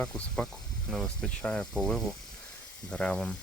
так у спеку не вистачає поливу деревам.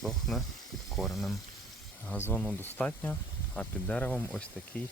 Сохне під коренем. Газону достатньо, а під деревом ось такий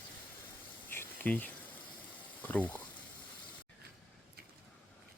чіткий круг.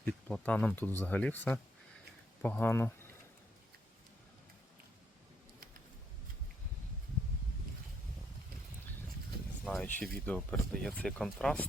Під платаном тут взагалі все погано. Не знаю, чи відео передає цей контраст,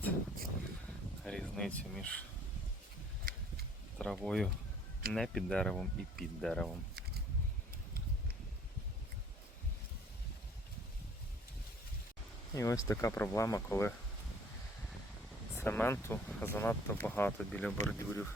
різницю між травою не під деревом і під деревом. І ось така проблема, коли цементу занадто багато біля бордюрів.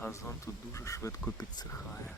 Газон тут дуже швидко підсихає.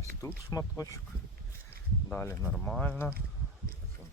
Ось тут шматочок, далі нормально,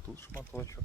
тут шматочок.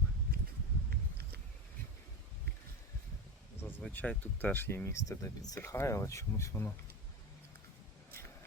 Зазвичай тут теж є місце, де підсихає, але чомусь воно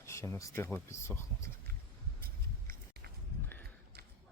ще не встигло підсохнути.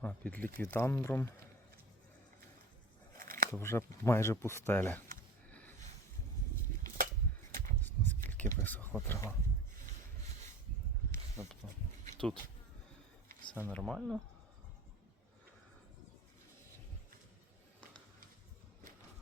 А під ліквідандром то вже майже пустеля. Наскільки висохла трава. Тобто тут все нормально.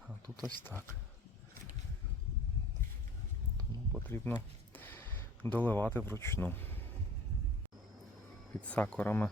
А тут ось так. Тому потрібно доливати вручну. Під сакурами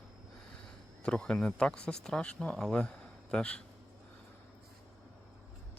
трохи не так все страшно, але теж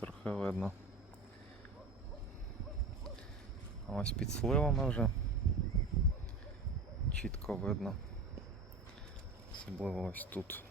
трохи видно. А ось під сливами вже чітко видно. Особливо ось тут.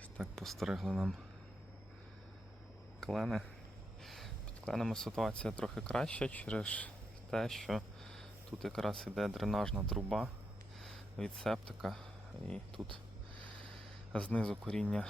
Ось так постригли нам клени. Під кленами ситуація трохи краща через те, що тут якраз іде дренажна труба від септика і тут знизу коріння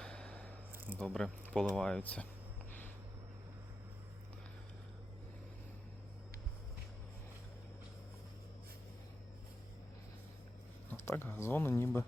добре поливаються. Так газону ніби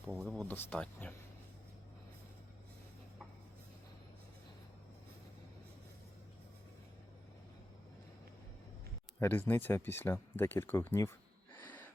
поливу достатньо. Різниця після декількох днів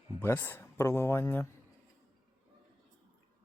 без проливання.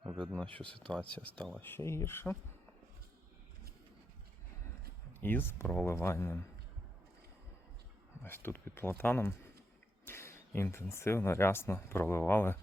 Видно, що ситуація стала ще гірша. І з проливанням. Ось тут під платаном інтенсивно, рясно проливали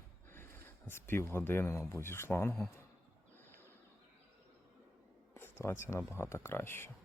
з півгодини, мабуть, зі шлангу. Ситуація набагато краща.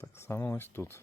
Так само ось тут.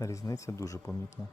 Різниця дуже помітна.